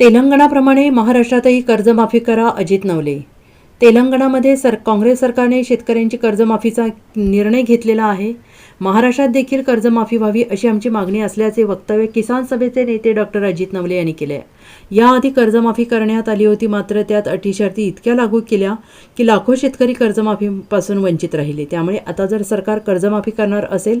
तेलंगणाप्रमाणे महाराष्ट्रातही कर्जमाफी करा अजित नवले. तेलंगणामध्ये सर काँग्रेस सरकारने शेतकऱ्यांची कर्जमाफीचा निर्णय घेतलेला आहे. महाराष्ट्रात देखील कर्जमाफी व्हावी अशी आमची मागणी असल्याचे वक्तव्य किसान सभेचे नेते डॉक्टर अजित नवले यांनी केले आहे याआधी कर्जमाफी करण्यात आली होती मात्र त्यात अटी शर्ती इतक्या लागू केल्या की लाखो शेतकरी कर्जमाफीपासून वंचित राहिले. त्यामुळे आता जर सरकार कर्जमाफी करणार असेल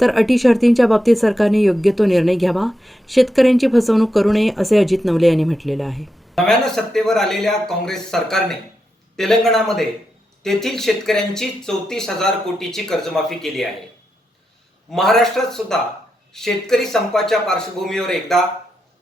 तर अटी शर्तींच्या बाबतीत सरकारने योग्य तो निर्णय घ्यावा. शेतकऱ्यांची फसवणूक करू नये असे अजित नवले यांनी म्हटलेलं आहे. नव्यानं सत्तेवर आलेल्या काँग्रेस सरकारने तेलंगणामध्ये तेथील शेतकऱ्यांची चौतीस हजार कोटीची कर्जमाफी केली आहे. महाराष्ट्रात सुद्धा शेतकरी संपाच्या पार्श्वभूमीवर एकदा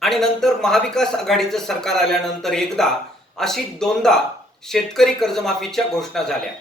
आणि नंतर महाविकास आघाडीचं सरकार आल्यानंतर एकदा अशी दोनदा शेतकरी कर्जमाफीच्या घोषणा झाल्या.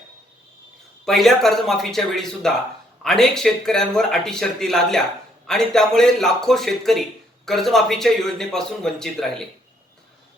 पहिल्या कर्जमाफीच्या वेळी सुद्धा अनेक शेतकऱ्यांवर अटी शर्ती लादल्या आणि त्यामुळे लाखो शेतकरी कर्जमाफीच्या योजनेपासून वंचित राहिले.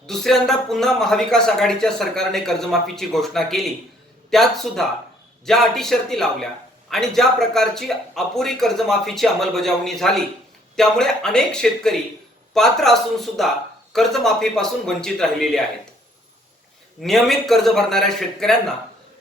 दुसऱ्यांदा पुन्हा महाविकास आघाडीच्या सरकारने कर्जमाफीची घोषणा केली. त्यात सुद्धा ज्या अटी शर्ती लावल्या आणि ज्या प्रकारची अपुरी कर्जमाफीची अंमलबजावणी झाली त्यामुळे अनेक शेतकरी पात्र असून सुद्धा कर्जमाफीपासून वंचित राहिलेले आहेत. नियमित कर्ज भरणाऱ्या शेतकऱ्यांना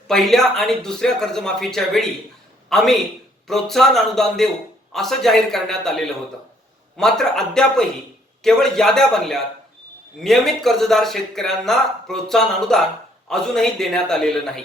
पहिल्या आणि दुसऱ्या कर्जमाफीच्या वेळी आम्ही प्रोत्साहन अनुदान देऊ असं जाहीर करण्यात आलेलं होतं. मात्र अद्यापही केवळ याद्या बनल्यात नियमित कर्जदार शेतकऱ्यांना प्रोत्साहन अनुदान अजूनही देण्यात आलेलं नाही.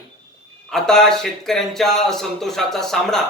आता शेतकऱ्यांच्या असंतोषाचा सामना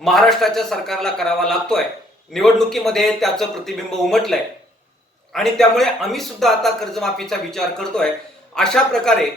महाराष्ट्राच्या सरकारला करावा लागतोय. निवडणुकीमध्ये त्याचं प्रतिबिंब उमटलंय. आणि त्यामुळे आम्ही सुद्धा आता कर्जमाफीचा विचार करतोय. अशा प्रकारे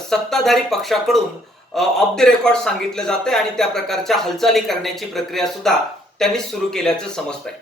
सत्ताधारी पक्षाकडून ऑफ द रेकॉर्ड सांगितलं जातंय आणि त्या प्रकारच्या हालचाली करण्याची प्रक्रिया सुद्धा त्यांनी सुरू केल्याचं समजतंय.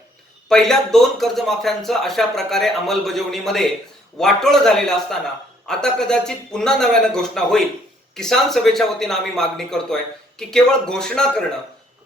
पहिल्या दोन कर्जमाफ्यांचं अशा प्रकारे अंमलबजावणीमध्ये वाटोळ झालेलं असताना आता कदाचित पुन्हा नव्यानं घोषणा होईल. किसान सभेच्या वतीनं आम्ही मागणी करतोय की केवळ घोषणा करणं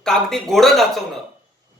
कागदी घोडं नाचवणं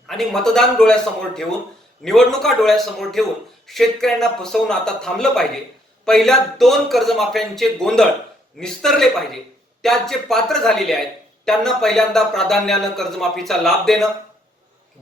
आणि मतदान डोळ्यासमोर ठेवून निवडणुका डोळ्यासमोर ठेवून शेतकऱ्यांना फसवणं आता थांबलं पाहिजे. पहिल्या दोन कर्जमाफ्यांचे गोंधळ निस्तरले पाहिजे. त्यात जे पात्र झालेले आहेत त्यांना पहिल्यांदा प्राधान्यानं कर्जमाफीचा लाभ देणं.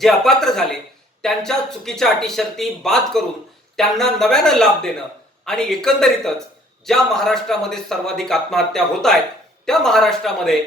जे अपात्र झाले त्यांच्या चुकीच्या अटीशर्ती बाद करून त्यांना नव्यानं लाभ देणं आणि एकंदरीतच ज्या महाराष्ट्रामध्ये सर्वाधिक आत्महत्या होत आहेत त्या महाराष्ट्रामध्ये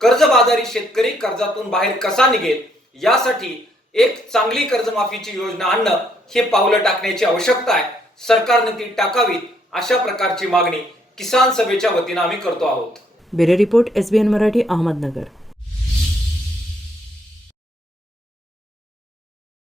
कर्जबाजारी शेतकरी कर्जातून बाहेर कसा निघेल यासाठी एक चांगली कर्जमाफीची योजना आणणं हे पावलं टाकण्याची आवश्यकता आहे. सरकारने ती टाकावीत अशा प्रकारची मागणी किसान सभेच्या वतीनं आम्ही करतो आहोत. Bureau report S B N Marathi Ahmednagar.